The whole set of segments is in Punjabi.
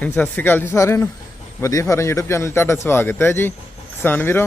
ਹਾਂਜੀ, ਸਤਿ ਸ਼੍ਰੀ ਅਕਾਲ ਜੀ ਸਾਰਿਆਂ ਨੂੰ। ਵਧੀਆ ਫਾਰਮ YouTube ਚੈਨਲ 'ਤੇ ਤੁਹਾਡਾ ਸਵਾਗਤ ਹੈ ਜੀ। ਕਿਸਾਨ ਵੀਰੋ,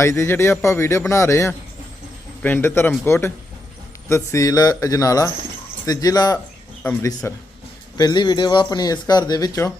ਅੱਜ ਦੀ ਜਿਹੜੀ ਆਪਾਂ ਵੀਡੀਓ ਬਣਾ ਰਹੇ ਆ ਪਿੰਡ ਧਰਮਕੋਟ, ਤਹਿਸੀਲ ਅਜਨਾਲਾ ਤੇ ਜ਼ਿਲ੍ਹਾ ਅੰਮ੍ਰਿਤਸਰ। ਪਹਿਲੀ ਵੀਡੀਓ ਵਾ ਆਪਣੀ ਇਸ ਘਰ ਦੇ ਵਿੱਚੋਂ।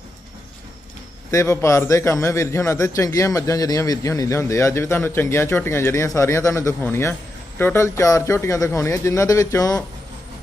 ਤੇ ਵਪਾਰ ਦੇ ਕੰਮ ਹੈ ਵੀਰ ਜੀ ਹੁਣਾਂ ਤੇ। ਚੰਗੀਆਂ ਮੱਝਾਂ ਜਿਹੜੀਆਂ ਵੀਰ ਜੀ ਹੁਣੀ ਲਿਆਉਂਦੇ ਅੱਜ ਵੀ ਤੁਹਾਨੂੰ ਚੰਗੀਆਂ ਝੋਟੀਆਂ ਜਿਹੜੀਆਂ ਸਾਰੀਆਂ ਤੁਹਾਨੂੰ ਦਿਖਾਉਣੀਆਂ। ਟੋਟਲ 4 ਝੋਟੀਆਂ ਦਿਖਾਉਣੀਆਂ, ਜਿਨ੍ਹਾਂ ਦੇ ਵਿੱਚੋਂ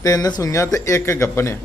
ਤਿੰਨ ਸੂਈਆਂ ਤੇ ਇੱਕ ਗੱਭਣ ਆ।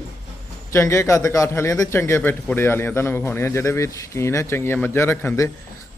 ਚੰਗੇ ਕੱਦ ਕਾਠ ਵਾਲੀਆਂ ਤੇ ਚੰਗੇ ਪਿੱਠ ਪੁੜੇ ਵਾਲੀਆਂ ਤੁਹਾਨੂੰ ਵਿਖਾਉਣੀਆਂ ਜਿਹੜੇ ਵੀ ਸ਼ਕੀਨ ਹੈ ਚੰਗੀਆਂ ਮੱਝਾਂ ਰੱਖਣ ਦੇ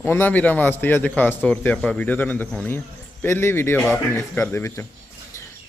ਉਹਨਾਂ ਵੀਰਾਂ ਵਾਸਤੇ ਅੱਜ ਖਾਸ ਤੌਰ ਤੇ ਆਪਾਂ ਵੀਡੀਓ ਤੁਹਾਨੂੰ ਦਿਖਾਉਣੀ ਹੈ ਪਹਿਲੀ ਵੀਡੀਓ ਵਾ ਆਪਣੀ ਇਸ ਘਰ ਦੇ ਵਿੱਚ।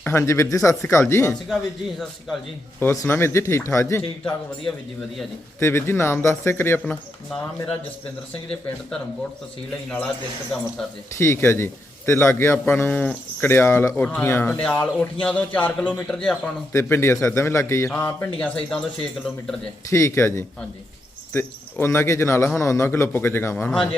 ਹਾਂਜੀ ਵੀਰ ਜੀ ਸਤਿ ਸ਼੍ਰੀ ਅਕਾਲ ਜੀ। ਸਤਿ ਸ਼੍ਰੀ ਅਕਾਲ ਵੀਰ ਜੀ ਸਤਿ ਸ਼੍ਰੀ ਅਕਾਲ ਜੀ। ਹੋਰ ਸੁਣਾ ਵੀਰ ਜੀ ਠੀਕ ਠਾਕ ਜੀ? ਠੀਕ ਠਾਕ ਵਧੀਆ ਵੀਰ ਜੀ ਵਧੀਆ ਜੀ। ਤੇ ਵੀਰ ਜੀ ਨਾਮ ਦੱਸਦੇ ਕਰੀ ਆਪਣਾ। ਨਾਮ ਮੇਰਾ ਜਸਪਿੰਦਰ ਸਿੰਘ ਜੀ ਪਿੰਡ ਧਰਮਕੋਟ ਤਹਿਸੀਲ ਹੀਨਾਲਾ ਡਿਸਟ੍ਰਿਕਟ ਅੰਮ੍ਰਿਤਸਰ ਜੀ। ਠੀਕ ਹੈ ਜੀ। ਤੇ ਲਾਗੇ ਆਪਾਂ ਨੂੰ ਕੜਿਆਲ ਹਾਂ, ਓਠੀਆਂ। ਕੰਡਿਆਲ ਓਠੀਆਂ ਤੋਂ 4 ਕਿਲੋਮੀਟਰ ਜੇ ਆਪਾਂ ਨੂੰ। ਤੇ ਪਿੰਡੀਆਂ ਸੈਦਾਂ ਵੀ ਲੱਗੇ ਹੀ ਆ? ਹਾਂ ਪਿੰਡੀਆਂ ਸੈਦਾਂ ਤੋਂ 6 ਕਿਲੋਮੀਟਰ ਜੇ। ਠੀਕ ਹੈ ਜੀ। ਹਾਂਜੀ। ਤੇ ਉਹਨਾਂ ਕੇ ਜਨਾਲਾ ਹੁਣ ਉਹਨਾਂ ਕਿਲੋ ਪੁੱਕ ਜਗਾਵਾਂ ਹੁਣ? ਹਾਂਜੀ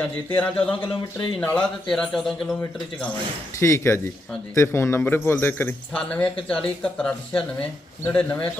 ਹਾਂਜੀ। 13 14 ਕਿਲੋਮੀਟਰ ਹੀਨਾਲਾ ਤੇ 13 14 ਕਿਲੋਮੀਟਰ ਚਗਾਵਾਂ ਜੀ। ਠੀਕ ਹੈ ਜੀ। ਹਾਂਜੀ। ਤੇ ਫੋਨ ਨੰਬਰ ਵੀ ਬੋਲਦੇ ਕਰੀ 98 71 99 99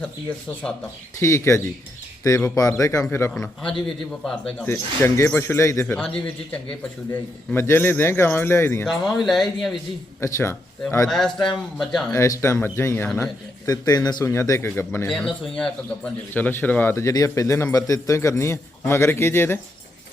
107 ਠੀਕ ਹੈ ਜੀ। ਤੇ ਵਪਾਰ ਦਾ ਹੀ ਕੰਮ ਫਿਰ ਆਪਣਾ? ਹਾਂਜੀ ਵੀਰ ਜੀ ਵਪਾਰ ਦਾ ਕੰਮ ਤੇ ਚੰਗੇ ਪਸ਼ੂ ਲਿਆਈਦੇ ਫਿਰ? ਹਾਂਜੀ ਵੀਰ ਜੀ ਚੰਗੇ ਪਸ਼ੂ ਲਿਆਈ ਜੀ ਮੱਝਾਂ ਲਿਆਈਦੇ ਆ ਗਾਵਾਂ ਵੀ ਲਿਆਈਦੀਆਂ ਗਾਵਾਂ ਵੀ ਲੈ ਵੀਰ ਜੀ। ਅੱਛਾ ਤੇ ਹੁਣ ਇਸ ਟਾਈਮ ਮੱਝਾਂ ਆ। ਇਸ ਟਾਈਮ ਮੱਝਾਂ ਹੀ ਆ ਹਨਾ? ਹਾਂਜੀ, ਹਾਂਜੀ। ਤੇ ਤਿੰਨ ਸੂਈਆਂ ਤੇ ਇੱਕ ਗੱਬਨ ਆ ਤਿੰਨ ਸੂਈਆਂ ਇੱਕ ਗੱਪਨ ਜੀ ਚਲੋ ਸ਼ੁਰੂਆਤ ਜਿਹੜੀ ਆ ਪਹਿਲੇ ਨੰਬਰ ਤੇ ਇੱਥੋਂ ਹੀ ਕਰਨੀ ਹੈ ਮਗਰ ਕੀ ਜੀ ਇਹਦੇ?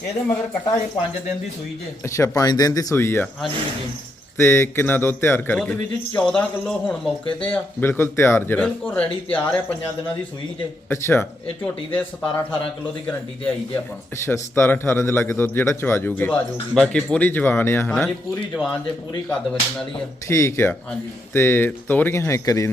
ਇਹਦੇ ਮਗਰ ਕਟਾ ਜੇ 5 ਦਿਨ ਦੀ ਸੂਈ ਜੇ। ਅੱਛਾ 5 ਦਿਨ ਦੀ ਸੂਈ ਆ। ਹਾਂਜੀ ਵੀਰ ਜੀ। ਤੇ ਕਿੰਨਾ ਦੁੱਧ ਤਿਆਰ ਦੁੱਧ ਗਏ ਵੀਰ ਜੀ 14 ਕਿਲੋ ਹੁਣ ਮੌਕੇ ਤੇ ਆ। ਬਿਲਕੁਲ ਤਿਆਰ ਜਿਹੜਾ। ਬਿਲਕੁਲ ਰੈਡੀ ਤਿਆਰ ਆ ਪੰਜਾਂ ਦਿਨਾਂ ਦੀ ਸੂਈ ਜੇ ਅੱਛਾ। ਇਹ ਝੋਟੀ ਦੇ 17 18 ਕਿਲੋ ਦੀ ਗਾਰੰਟੀ ਤੇ ਆਈ ਜੇ ਆਪਾਂ ਨੂੰ। ਅੱਛਾ 17 18 ਦੇ ਲੱਗੇ ਦੁੱਧ ਜਿਹੜਾ ਚਵਾ ਜੂਗੀ। ਚਵਾ ਜਾਊਗੀ। ਬਾਕੀ ਪੂਰੀ ਜਵਾਨ ਆ ਹਨਾ? ਹਾਂਜੀ ਪੂਰੀ ਜਵਾਨ ਜੇ ਪੂਰੀ ਕੱਦ ਵਜਨ ਵਾਲੀ ਆ। ਠੀਕ ਆ। ਹਾਂਜੀ। ਤੇ ਤੋਰੀਆਂ ਹੈ ਕਰੀ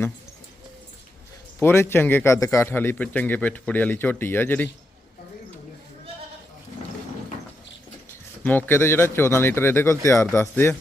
ਪੂਰੇ ਚੰਗੇ ਕੱਦ ਕਾਠ ਵਾਲੀ ਤੇ ਚੰਗੇ ਪਿੱਠ ਪੁੜੀ ਵਾਲੀ ਝੋਟੀ ਆ ਜਿਹੜੀ। ਮੌਕੇ ਤੇ ਜਿਹੜਾ 14 ਲੀਟਰ ਇਹਦੇ ਕੋਲ ਤਿਆਰ ਦੱਸਦੇ ਆ।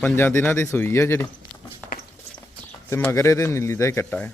ਪੰਜਾਂ ਦਿਨਾਂ ਦੀ ਸੂਈ ਆ ਜਿਹੜੀ। ਤੇ ਮਗਰ ਇਹਦੇ ਨੀਲੀ ਦਾ ਹੀ ਕੱਟਾ ਆ।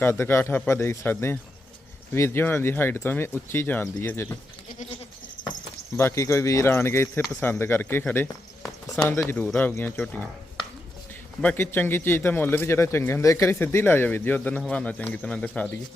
ਕੱਦ ਕਾਠ ਆਪਾਂ ਦੇਖ ਸਕਦੇ ਆ। ਵੀਰ ਜੀ ਉਹਨਾਂ ਦੀ ਹਾਈਟ ਤੋਂ ਵੀ ਉੱਚੀ ਜਾਂਦੀ ਆ ਜਿਹੜੀ। ਬਾਕੀ ਕੋਈ ਵੀਰ ਆਣ ਕੇ ਇੱਥੇ ਪਸੰਦ ਕਰਕੇ ਖੜੇ। ਪਸੰਦ ਜ਼ਰੂਰ ਆਉਗੀਆਂ ਝੋਟੀਆਂ। ਬਾਕੀ ਚੰਗੀ ਚੀਜ਼ ਦਾ ਮੁੱਲ ਵੀ ਜਿਹੜਾ ਚੰਗੇ ਹੁੰਦਾ ਇੱਕ ਵਾਰੀ ਸਿੱਧੀ ਲਾ ਜਾ ਵੀਰ ਜੀ ਉਦੋਂ ਹਵਾਨਾ ਚੰਗੀ ਤਰ੍ਹਾਂ ਦਿਖਾ ਦਈਏ।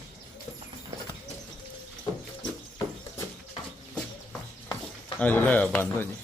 ਆ ਜੋ ਲੈ ਆ ਬੰਦ ਹੋ ਜੀ।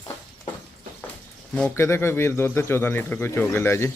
ਮੌਕੇ ਤੇ ਕੋਈ ਵੀਰ ਦੁੱਧ 14 ਲੀਟਰ ਕੋਈ ਚੋ ਕੇ ਲੈ ਜੇ।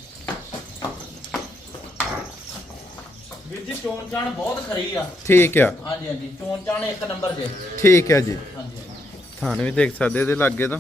ਵੀਰ ਜੀ ਚੋਣ ਚਾਣ ਬਹੁਤ ਖਰੀ ਆ। ਠੀਕ ਆ। ਹਾਂਜੀ ਹਾਂਜੀ ਚੋਣ ਚਾਣ ਇੱਕ ਨੰਬਰ ਜੇ। ਠੀਕ ਹੈ ਜੀ। ਹਾਂਜੀ ਹਾਂਜੀ। ਤੁਹਾਨੂੰ ਵੀ ਦੇਖ ਸਕਦੇ ਇਹਦੇ ਲਾਗੇ ਤੋਂ।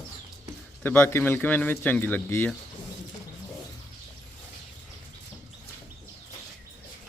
ਤੇ ਬਾਕੀ ਮਿਲਕ ਮੈਨ ਵੀ ਚੰਗੀ ਲੱਗੀ ਆ।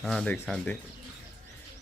ਹਾਂ ਦੇਖ ਸਕਦੇ।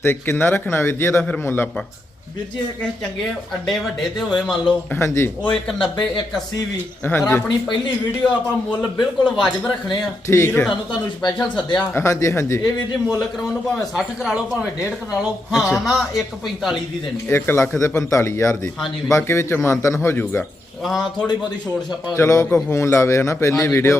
ਤੇ ਕਿੰਨਾ ਰੱਖਣਾ ਵੀਰ ਜੀ ਇਹਦਾ ਫਿਰ ਮੁੱਲ ਆਪਾਂ? ਵੀਰ ਜੀ ਇਹ ਕਿਸੇ ਚੰਗੇ ਅੱਡੇ ਵੱਡੇ ਤੇ ਹੋਵੇ ਮੰਨ ਲਓ ਹਾਂਜੀ। ਉਹ ਇੱਕ 90 ਇੱਕ 80 ਵੀ ਪਰ ਹਾਂਜੀ। ਆਪਣੀ ਪਹਿਲੀ ਵੀਡੀਓ ਆਪਾਂ ਮੁੱਲ ਬਿਲਕੁਲ ਵਾਜਬ ਰੱਖਣੇ ਆ। ਠੀਕ ਵੀਰ ਹੈ। ਉਹਨਾਂ ਨੂੰ ਤੁਹਾਨੂੰ ਸਪੈਸ਼ਲ ਸੱਦਿਆ। ਹਾਂਜੀ ਹਾਂਜੀ। ਇਹ ਵੀਰ ਜੀ ਮੁੱਲ ਕਰਾਉਣ ਨੂੰ ਭਾਵੇਂ 60 ਕਰਾ ਲਓ ਭਾਵੇਂ 1.5 ਕਰਾ ਲਓ ਹਾਂ ਨਾ 145 ਦੀ ਦੇਣੀ ਹੈ। 1 ਲੱਖ ਤੇ 45000 ਦੀ। ਹਾਂਜੀ ਵੀਰ ਬਾਕੀ ਵਿੱਚ ਮਾਨਤਨ ਹੋ ਜਾਊਗਾ। ਹਾਂ ਥੋੜੀ ਬਹੁਤੀ ਛੋੜ ਛਾਪਾ ਚਲੋ। ਕੋ ਫੋਨ ਲਾਵੇ ਹਨਾ ਪਹਿਲੀ ਵੀਡੀਓ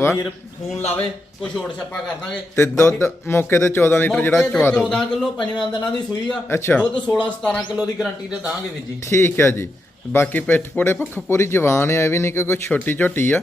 ਵਾ। ਫੋਨ ਲਾਵੇ ਕੋਈ ਛੋੜ ਛਾਪਾ ਕਰ ਦਾਂਗੇ। ਤੇ ਦੁੱਧ ਮੌਕੇ ਤੇ 14 ਲੀਟਰ ਜਿਹੜਾ ਚਵਾ ਦੋ 14 ਕਿਲੋ ਪੰਜਵਾਂ ਦਿਨਾਂ ਦੀ ਸੂਈ ਆ। ਦੁੱਧ 16 17 ਕਿਲੋ ਦੀ ਗਾਰੰਟੀ ਤੇ ਦਾਂਗੇ ਵੀਰ ਜੀ। ਠੀਕ ਹੈ ਜੀ। ਬਾਕੀ ਪਿੱਠ ਪੋੜੇ ਪੱਖ ਪੂਰੀ ਜਵਾਨ ਇਹ ਵੀ ਨਹੀਂ ਕਿ ਕੋਈ ਛੋਟੀ ਝੋਟੀ ਆ।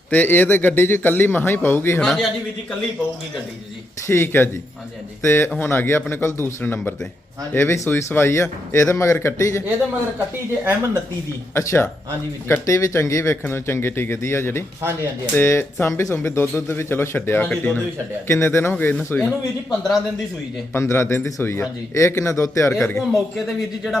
ਤੇ ਇਹ ਤੇ ਗੱਡੀ 'ਚ ਕੱਲੀ ਮਹਾ ਹੀ ਪਊਗੀ ਹਨਾ? ਹਾਂਜੀ ਹਾਂਜੀ ਵੀਰ ਜੀ ਕੱਲੀ ਪਊਗੀ ਗੱਡੀ 'ਚ ਜੀ। ਠੀਕ ਹੈ ਜੀ। ਹਾਂਜੀ ਹਾਂਜੀ। ਤੇ ਹੁਣ ਆ ਗਈ ਆਪਣੇ ਕੋਲ ਦੂਸਰੇ ਨੰਬਰ ਤੇ। ਹਾਂਜੀ। ਇਹ ਵੀ ਸੂਈ ਸਵਾਈ ਆ। ਇਹਦੇ ਮਗਰ ਕੱਟੀ ਜੇ? ਇਹਦੇ ਮਗਰ ਕੱਟੀ ਜੇ ਐਮ 29 ਦੀ। ਅੱਛਾ। ਹਾਂਜੀ ਵੀਰ ਜੀ। ਕੱਟੀ ਵੀ ਚੰਗੀ ਵੇਖਣ ਨੂੰ ਚੰਗੇ ਟਿਕੇ ਦੀ ਆ ਜਿਹੜੀ। ਹਾਂਜੀ ਹਾਂਜੀ ਤੇ ਸਾਂਭੀ ਸੁੰਭੀ ਦੁੱਧ ਦੁੱਧ ਵੀ ਚਲੋ ਛੱਡਿਆ ਹਾਂਜੀ, ਕੱਟੀ ਦੁੱਧ ਨੂੰ। ਵੀ ਛੱਡਿਆ ਜੀ। ਕਿੰਨੇ ਦਿਨ ਹੋ ਗਏ ਇਹਨੂੰ ਸੂਈ ਨੂੰ? ਇਹਨੂੰ ਵੀਰ ਜੀ 15 ਦਿਨ ਦੀ ਸੂਈ ਜੇ। 15 ਦਿਨ ਦੀ ਸੂਈ ਆ। ਹਾਂਜੀ। ਇਹ ਕਿੰਨਾ ਦੁੱਧ ਤਿਆਰ ਕਰ ਇਹ ਗਈ ਕੋਲ ਮੌਕੇ ਤੇ ਵੀਰ ਜੀ ਜਿਹੜਾ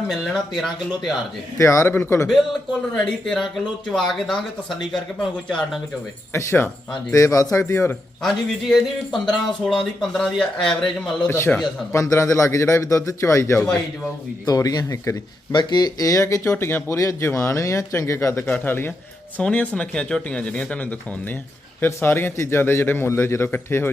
ਮਿਲ ਲੈਣਾ 13 ਕਿਲੋ ਤਿਆਰ ਜੇ। ਤਿਆਰ ਆ ਬਿਲਕੁਲ? ਬਿਲਕੁਲ ਰੈਡੀ 13 ਕਿਲੋ ਚਵਾ ਕੇ ਦਾਂਗੇ ਤਸੱਲੀ ਕਰਕੇ ਭਾਵੇਂ ਕੋਈ ਚਾਰ ਡੰਗ ਚੋਵੇ। ਅੱਛਾ। ਹਾਂਜੀ। ਤੇ ਵੱਧ ਸਕਦੀ ਹੋਰ? ਹਾਂਜੀ ਵੀਰ ਜੀ ਇਹਦੀ ਵੀ 15 16 ਦੀ 15 ਦੀ ਐਵਰੇਜ ਮੰਨ ਲਓ ਅੱਛਾ ਦੱਸੀ ਆ ਸਾਨੂੰ। 15 ਦੇ ਲਾਗੇ ਜਿਹੜਾ ਵੀ ਦੁੱਧ ਚਵਾਈ ਜਾਊਗਾ। ਚਵਾਈ ਜਵਾਊਗੀ ਜੀ। ਤੋਰੀਆਂ ਇੱਕ ਵਾਰੀ। ਬਾਕੀ ਇਹ ਆ ਕਿ ਝੋਟੀਆਂ ਪੂਰੀਆਂ ਜਵਾਨ ਵੀ ਆ ਚੰਗੇ ਕੱਦ ਕਾਠ ਵਾਲੀਆਂ ਸੋਹਣੀਆਂ ਸੁਨੱਖੀਆਂ ਝੋਟੀਆਂ ਜਿਹੜੀਆਂ ਤੁਹਾਨੂੰ ਦਿਖਾਉਂਦੇ ਆ। ਫਿਰ ਸਾਰੀਆਂ ਚੀਜ਼ਾਂ ਦੇ ਜਿਹੜੇ ਮੁੱਲ ਜਦੋਂ ਇਕੱਠੇ ਹੋ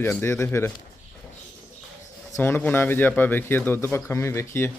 ਜਾਂਦੇ ਆ ਤੇ ਫਿਰ ਸੋਹਣ ਪੁਣਾ ਵੀ ਜੇ ਆਪਾਂ ਵੇਖੀਏ ਦੁੱਧ ਪੱਖਾਂ ਵੀ ਵੇਖੀਏ।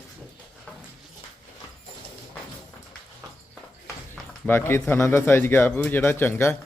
ਬਾਕੀ ਥਣਾ ਦਾ ਸਾਈਜ਼ ਗੈਪ ਵੀ ਜਿਹੜਾ ਚੰਗਾ। ਹੈ।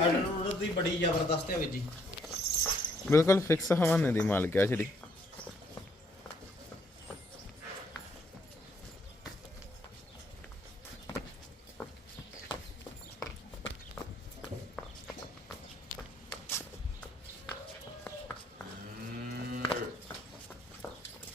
ਆਰਡਰ ਦੀ ਬੜੀ ਜ਼ਬਰਦਸਤ ਹੈ ਵੀਰ ਜੀ। ਬਿਲਕੁਲ ਫਿਕਸ ਹਵਾਨੇ ਦੀ ਮਾਲਕ ਆ ਜਿਹੜੀ।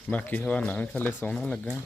ਬਾਕੀ ਹਵਾਨਾ ਵੀ ਥੱਲੇ ਸੋਹਣਾ ਲੱਗਾ।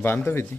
ਬੰਦ ਵੀ ਜੀ।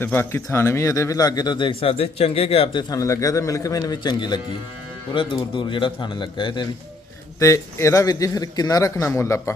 ਤੇ ਬਾਕੀ ਥਣ ਵੀ ਇਹਦੇ ਵੀ ਲਾਗੇ ਤੋਂ ਦੇਖ ਸਕਦੇ। ਚੰਗੇ ਗੈਪ ਤੇ ਥਣ ਲੱਗਾ ਤੇ ਮਿਲਕਮੈਨ ਵੀ ਚੰਗੀ ਲੱਗੀ। ਪੂਰਾ ਦੂਰ ਦੂਰ ਜਿਹੜਾ ਥਣ ਲੱਗਾ ਇਹਦੇ ਵੀ। ਤੇ ਇਹਦਾ ਵੀਰ ਜੀ ਫਿਰ ਕਿੰਨਾ ਰੱਖਣਾ ਮੁੱਲ ਆਪਾਂ?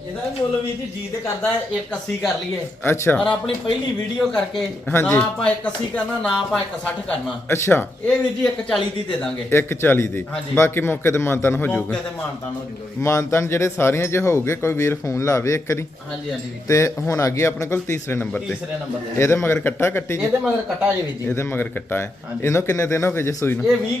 ਇਹਦਾ ਵੀ ਮੁੱਲ ਵੀ ਜੀ ਜੀ ਤੇ ਕਰਦਾ 180 ਕਰ ਲਈਏ। ਪਰ ਅੱਛਾ ਆਪਣੀ ਪਹਿਲੀ ਵੀਡੀਓ ਕਰਕੇ ਹਾਂਜੀ। ਨਾ ਆਪਾਂ 180 ਕਰਨਾ ਨਾ ਆਪਾਂ 160 ਕਰਨਾ। ਅੱਛਾ। ਇਹ ਵੀ ਜੀ 140 ਦੀ ਦੇ ਦਾਂਗੇ। 140 ਦੀ। ਹਾਂਜੀ। ਬਾਕੀ ਮੌਕੇ ਤੇ ਮਾਨਤਨ ਹੋ ਜਾਊਗਾ। ਮੌਕੇ ਤੇ ਮਾਨਤਾਨ ਹੋ ਜਾਊਗਾ ਜੀ। ਮਾਨਤਨ ਜਿਹੜੇ ਸਾਰੀਆਂ ਜੇ ਹੋਊਗੇ ਕੋਈ ਵੀਰ ਫੋਨ ਲਾਵੇ ਇੱਕ ਵਾਰੀ। ਹਾਂਜੀ ਹਾਂਜੀ ਵੀ ਤੇ ਹੁਣ ਆ ਗਈ ਆਪਣੇ ਕੋਲ ਤੀਸਰੇ ਨੰਬਰ ਤੇ। ਤੀਸਰੇ ਨੰਬਰ ਤੇ। ਇਹਦੇ ਮਗਰ ਕੱਟਾ ਕੱਟੀ ਜੀ? ਇਹਦੇ ਮਗਰ ਕਟਾ ਜੇ ਵੀ ਜੀ। ਇਹਦੇ ਮਗਰ ਕੱਟਾ ਹੈ। ਹਾਂਜੀ। ਇਹਨੂੰ ਕਿੰਨੇ ਦਿਨ ਹੋ ਗਏ ਜੇ ਸੂਈ ਨੂੰ? ਇਹ 20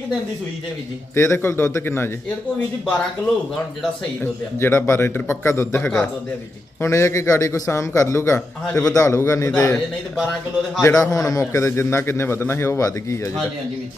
ਕੁ ਦਿਨ ਦੀ ਸੂਈ ਜੇ ਵੀ ਜੀ। ਤੇ ਇਹਦੇ ਕੋਲ ਦੁੱਧ ਕਿੰਨਾ ਜੇ? ਇਹਦੇ ਕੋਲ ਵੀ ਜੀ 12 ਕਿਲੋ ਹੋਊਗਾ ਹੁਣ ਜਿਹੜਾ ਸਹੀ ਦੁੱਧ ਆ। ਜਿਹੜਾ 12 ਲੀਟਰ ਪੱਕਾ ਦੁੱਧ ਹੈਗਾ। ਦੁੱਧ ਆ ਹੁਣ ਇਹ ਆ ਕਿ ਗਾੜੀ ਕੋ ਸਾਮ ਕਰ ਲੂਗਾ ਤੇ। ਵਧਾ ਲੂਗਾ ਨਹੀਂ ਤੇ ਲਏ, ਨਹੀਂ ਤੇ 12 ਕਿਲੋ ਦੇ ਹੱਥ ਜਿਹੜਾ ਹੁਣ ਮੌਕੇ ਤੇ ਜਿੰਨਾ ਕਿੰਨੇ ਵਧਣਾ ਸੀ ਉਹ ਵੱਧ ਗਈ ਆ ਜਿਹੜਾ। ਹਾਂਜੀ ਜੀ।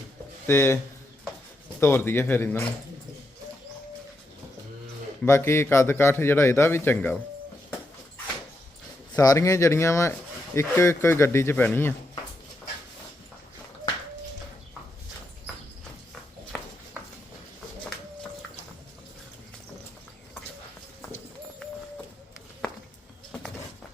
ਤੇ ਤੋਰ ਦਈਏ ਫਿਰ ਇਹਨਾਂ ਨੂੰ। ਬਾਕੀ ਕੱਦ ਕਾਠ ਜਿਹੜਾ ਇਹਦਾ ਵੀ ਚੰਗਾ ਵਾ। ਸਾਰੀਆਂ ਜੜੀਆਂ ਵਾ ਇੱਕੋ ਇੱਕੋ ਹੀ ਗੱਡੀ 'ਚ ਪੈਣੀ ਆ।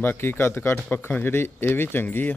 ਬਾਕੀ ਕੱਦ ਕਾਠ ਪੱਖੋਂ ਜਿਹੜੀ ਇਹ ਵੀ ਚੰਗੀ ਆ।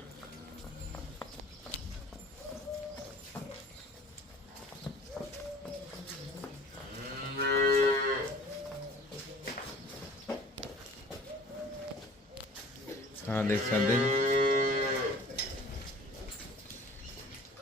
ਹਾਂ ਦੇਖ ਸਕਦੇ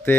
ਤੇ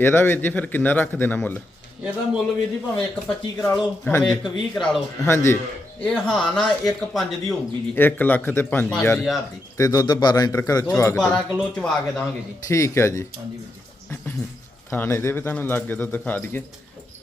ਇਹਦਾ ਵੀਰ ਜੀ ਫਿਰ ਕਿੰਨਾ ਰੱਖ ਦੇਣਾ ਮੁੱਲ? ਇਹਦਾ ਮੁੱਲ ਵੀ ਜੀ ਭਾਵੇਂ 1.25 ਕਰਾ ਲਓ ਭਾਵੇਂ ਹਾਂਜੀ। 1.20 ਕਰਾ ਲਓ। ਹਾਂਜੀ। ਇਹ ਹਾਂ ਨਾ 1.5 ਦੀ ਹੋਊਗੀ ਜੀ। 1 ਲੱਖ ਤੇ 5000 5000 ਦੀ। ਤੇ ਦੁੱਧ 12 ਲੀਟਰ ਘਰ ਚਵਾ ਕੇ 12 ਦਿਓ। ਕਿਲੋ ਚਵਾ ਕੇ ਦਾਂਗੇ ਜੀ। ਠੀਕ ਹੈ ਜੀ। ਹਾਂਜੀ ਵੀਰ ਜੀ। ਥਾਣੇ ਇਹਦੇ ਵੀ ਤੁਹਾਨੂੰ ਲਾਗੇ ਤੋਂ ਦਿਖਾ ਦਈਏ।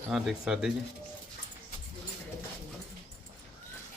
ਹਾਂ ਦੇਖ ਸਕਦੇ ਜੀ।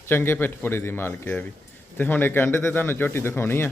ਚੰਗੇ ਪਿੱਠਪੁੜੇ ਦੀ ਮਾਲਕ ਹੈ ਵੀ। ਤੇ ਹੁਣ ਇਹ ਕਹਿੰਦੇ ਤੇ ਤੁਹਾਨੂੰ ਝੋਟੀ ਦਿਖਾਉਣੀ ਆ।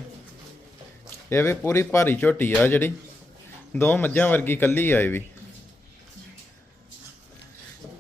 ਇਹ ਵੀ ਪੂਰੀ ਭਾਰੀ ਝੋਟੀ ਆ ਜਿਹੜੀ। ਦੋ ਮੱਝਾਂ ਵਰਗੀ ਕੱਲੀ ਆ ਇਹ ਵੀ।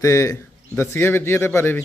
ਤੇ ਦੱਸੀਏ ਵੀਰ ਜੀ ਇਹਦੇ ਬਾਰੇ ਵੀ।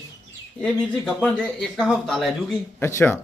ਇਹ ਵੀਰ ਜੀ ਗੱਬਣ ਜੇ ਇੱਕ ਹਫਤਾ ਲੈ ਜੂਗੀ। ਅੱਛਾ।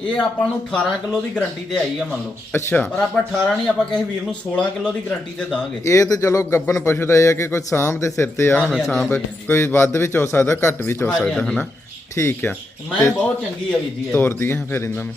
ਇਹ ਆਪਾਂ ਨੂੰ 18 ਕਿਲੋ ਦੀ ਗਾਰੰਟੀ ਤੇ ਆਈ ਆ ਮੰਨ ਲਓ। ਅੱਛਾ। ਪਰ ਆਪਾਂ 18 ਨਹੀਂ ਆਪਾਂ ਕਿਸੇ ਵੀਰ ਨੂੰ 16 ਕਿਲੋ ਦੀ ਗਾਰੰਟੀ ਤੇ ਦਾਂਗੇ। ਇਹ ਤੇ ਚਲੋ ਗੱਬਨ ਪਸ਼ੂ ਦਾ ਇਹ ਆ ਕਿ ਕੋਈ ਸਾਂਭ ਦੇ ਸਿਰ ਤੇ ਆ ਹੁਣ ਹਾਂਜੀ, ਸਾਂਭ ਹਾਂਜੀ, ਹਾਂਜੀ। ਕੋਈ ਵੱਧ ਵੀ ਚੋ ਸਕਦਾ ਘੱਟ ਵੀ ਚੋ ਹਾਂਜੀ, ਸਕਦਾ ਹਾਂਜੀ। ਹਨਾ? ਠੀਕ ਆ। ਮੈਂ ਬਹੁਤ ਚੰਗੀ ਆ ਵੀਰ ਜੀ ਇਹ। ਤੋਰ ਦਈਏ ਫਿਰ ਇਹਨਾਂ ਨੂੰ।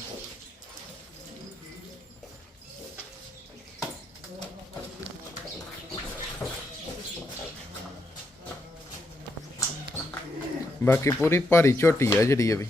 ਬਾਕੀ ਪੂਰੀ ਭਾਰੀ ਝੋਟੀ ਆ ਜਿਹੜੀ ਇਹ ਵੀ।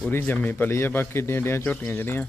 ਪੂਰੀ ਜੰਮੀ ਪਲੀ ਆ, ਬਾਕੀ ਡੀਆਂ ਡੀਆਂ ਝੋਟੀਆਂ ਜਿਹੜੀਆਂ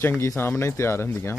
ਚੰਗੀ ਸਾਹਮਣੇ ਤਿਆਰ ਹੁੰਦੀਆਂ।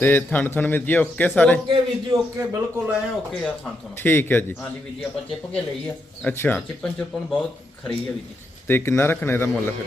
ਤੇ ਥਣ ਥਣ ਵੀਰ ਜੀ ਓਕੇ ਸਾਰੇ? ਓਕੇ ਵੀਰ ਜੀ ਓਕੇ ਬਿਲਕੁਲ ਐ ਓਕੇ ਆ ਥਾਂ ਤੁਹਾਨੂੰ ਠੀਕ ਹੈ ਜੀ। ਹਾਂਜੀ ਵੀਰ ਜੀ ਆਪਾਂ ਚਿੱਪ ਕੇ ਲਈ ਆ। ਅੱਛਾ। ਚਿੱਪਨ ਚੁੱਪਨ ਬਹੁਤ ਖਰੀ ਆ ਵੀਰ ਜੀ। ਤੇ ਕਿੰਨਾ ਰੱਖਣਾ ਇਹਦਾ ਮੁੱਲ ਫਿਰ?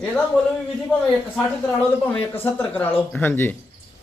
ਇਹਦਾ ਮੁੱਲ ਵੀ ਵੀਰ ਜੀ ਭਾਵੇਂ 160 ਕਰਾ ਲਓ ਤੇ ਭਾਵੇਂ 170 ਕਰਾ ਲਓ। ਹਾਂਜੀ।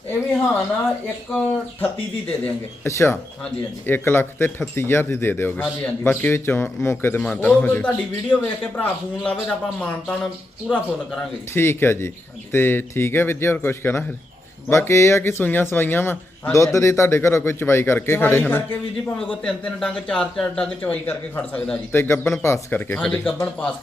ਇਹ ਵੀ ਹਾਂ ਨਾ 138 ਦੀ ਦੇ ਦੇਾਂਗੇ ਅੱਛਾ। ਹਾਂਜੀ ਹਾਂਜੀ। 1 ਲੱਖ ਤੇ 38000 ਦੀ ਦੇ ਦਿਓਗੇ। ਹਾਂਜੀ, ਹਾਂਜੀ। ਬਾਕੀ ਵਿੱਚੋਂ ਮੌਕੇ ਤੇ ਮਾਨਤਾ ਉਹ ਹੋ ਜਾਊ। ਤੁਹਾਡੀ ਵੀਡੀਓ ਵੇਖ ਕੇ ਭਰਾ ਫੋਨ ਲਾਵੇ ਤਾਂ ਆਪਾਂ ਮਾਨਤਾਨ ਪੂਰਾ ਫੁੱਲ ਕਰਾਂਗੇ ਜੀ। ਠੀਕ ਹੈ ਜੀ। ਤੇ ਠੀਕ ਹੈ ਜੀ ਹੋਰ ਕੁਝ ਕਹਿਣਾ ਫਿਰ? ਬਾਕੀ ਇਹ ਆ ਕਿ ਸੂਈਆਂ ਸਵਾਈਆਂ ਵਾ। ਦੁੱਧ ਦੀ ਤੁਹਾਡੇ ਘਰੋਂ ਕੋਈ ਚਵਾਈ ਕਰਕੇ ਖੜੇ ਹਨਾ? ਕਰਕੇ ਵੀਰ ਜੀ ਭਾਵੇਂ ਕੋਈ ਤਿੰਨ ਤਿੰਨ ਡੰਗ ਚਾਰ ਚਾਰ ਡੰਗ ਚਵਾਈ ਕਰਕੇ ਖੜ ਸਕਦਾ ਜੀ। ਤੇ ਗੱਬਨ ਪਾਸ ਕਰਕੇ ਹਾਂਜੀ ਖੜੇ। ਗੱਬਣ ਪਾਸ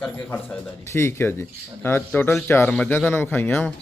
ਕਰਕੇ ਖੜ ਸਕਦਾ ਜੀ। ਠੀਕ ਹੈ ਜੀ। ਹਾਂ ਟੋਟਲ 4 ਮੱਝਾਂ ਤੁਹਾਨੂੰ ਵਿਖਾਈਆਂ ਵਾ।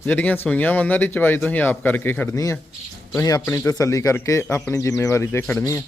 ਜਿਹੜੀਆਂ ਸੂਈਆਂ ਵਾ ਉਹਨਾਂ ਦੀ ਚਵਾਈ ਤੁਸੀਂ ਆਪ ਕਰਕੇ ਖੜਨੀ ਆ। ਤੁਸੀਂ ਆਪਣੀ ਤਸੱਲੀ ਕਰਕੇ ਆਪਣੀ ਜ਼ਿੰਮੇਵਾਰੀ ਤੇ ਖੜਨੀ ਆ।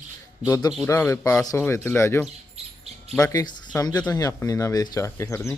ਦੁੱਧ ਪੂਰਾ ਹੋਵੇ ਪਾਸ ਹੋਵੇ ਤੇ ਲੈ ਜਾਓ। ਬਾਕੀ ਸਮਝੇ ਤੁਸੀਂ ਆਪਣੀ ਨਾ ਵੇਚ ਚਾਹ ਕੇ ਖੜਨੀ।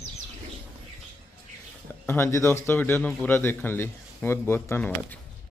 ਹਾਂਜੀ ਦੋਸਤੋ ਵੀਡੀਓ ਨੂੰ ਪੂਰਾ ਦੇਖਣ ਲਈ। ਬਹੁਤ ਬਹੁਤ ਧੰਨਵਾਦ